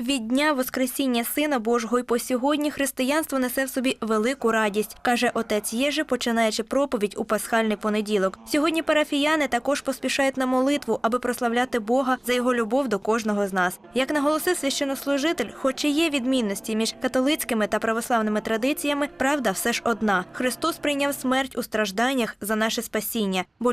Від дня Воскресіння Сина Божого і по сьогодні християнство несе в собі велику радість, каже отець Єжи, починаючи проповідь у пасхальний понеділок. Сьогодні парафіяни також поспішають на молитву, аби прославляти Бога за його любов до кожного з нас. Як наголосив священнослужитель, хоч і є відмінності між католицькими та православними традиціями, правда все ж одна: Христос прийняв смерть у стражданнях за наше спасіння, бо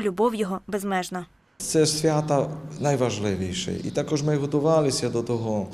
любов його безмежна. Це свята найважливіше. І також ми готувалися до того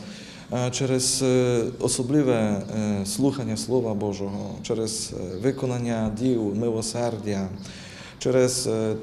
через е, особливе е, слухання Слова Божого, через е, виконання діл, милосердя, через е, е,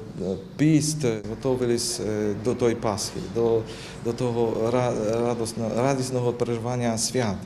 піст готувалися е, до тої Пасхи, до, до того ра- радісного переживання свят.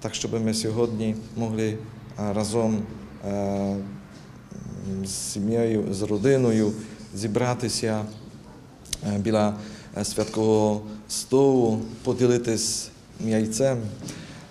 Так, щоб ми сьогодні могли е, разом е, з сім'єю, з родиною зібратися е, біля е, святкового столу, поділитись яйцем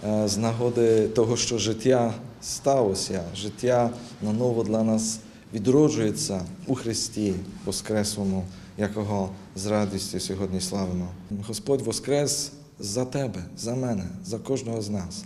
е, з нагоди того, що життя сталося, життя наново для нас відроджується у Христі Воскреслому, якого з радістю сьогодні славимо. Господь Воскрес за тебе, за мене, за кожного з нас.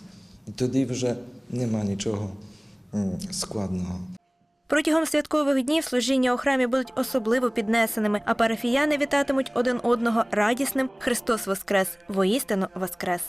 І тоді вже нема нічого складного. Протягом святкових днів служіння у храмі будуть особливо піднесеними, а парафіяни вітатимуть один одного радісним Христос Воскрес! Воістину Воскрес!